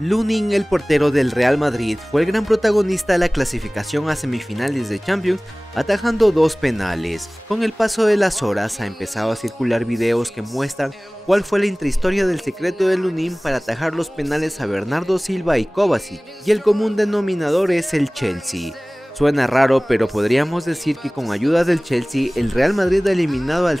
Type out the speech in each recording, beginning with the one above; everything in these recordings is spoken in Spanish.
Lunin, el portero del Real Madrid, fue el gran protagonista de la clasificación a semifinales de Champions, atajando dos penales. Con el paso de las horas ha empezado a circular videos que muestran cuál fue la intrahistoria del secreto de Lunin para atajar los penales a Bernardo Silva y Kovacic, y el común denominador es el Chelsea. Suena raro, pero podríamos decir que con ayuda del Chelsea, el Real Madrid ha eliminado al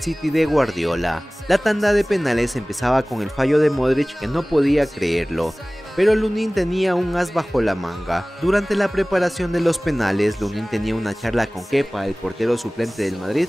City de Guardiola. La tanda de penales empezaba con el fallo de Modric que no podía creerlo, pero Lunin tenía un as bajo la manga. Durante la preparación de los penales, Lunin tenía una charla con Kepa, el portero suplente del Madrid,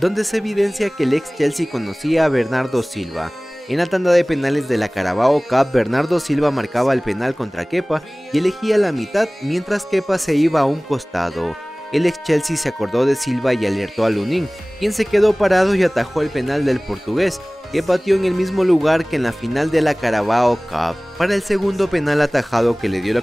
donde se evidencia que el ex Chelsea conocía a Bernardo Silva. En la tanda de penales de la Carabao Cup, Bernardo Silva marcaba el penal contra Kepa y elegía la mitad mientras Kepa se iba a un costado. El ex Chelsea se acordó de Silva y alertó a Lunin, quien se quedó parado y atajó el penal del portugués, que pateó en el mismo lugar que en la final de la Carabao Cup. Para el segundo penal atajado que le dio la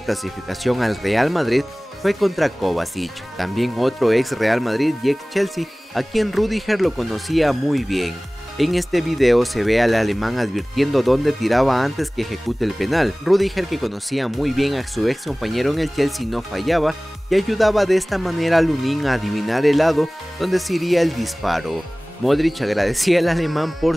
clasificación al Real Madrid fue contra Kovacic, también otro ex Real Madrid y ex Chelsea, a quien Rudiger lo conocía muy bien. En este video se ve al alemán advirtiendo dónde tiraba antes que ejecute el penal. Rudiger que conocía muy bien a su ex compañero en el Chelsea no fallaba y ayudaba de esta manera a Lunin a adivinar el lado donde se iría el disparo. Modric agradecía al alemán por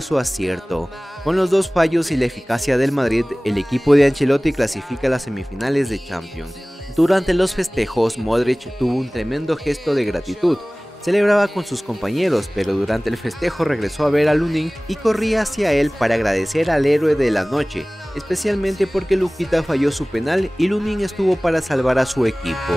su acierto. Con los dos fallos y la eficacia del Madrid, el equipo de Ancelotti clasifica las semifinales de Champions. Durante los festejos, Modric tuvo un tremendo gesto de gratitud celebraba con sus compañeros, pero durante el festejo regresó a ver a Lunin y corría hacia él para agradecer al héroe de la noche, especialmente porque Lukita falló su penal y Lunin estuvo para salvar a su equipo.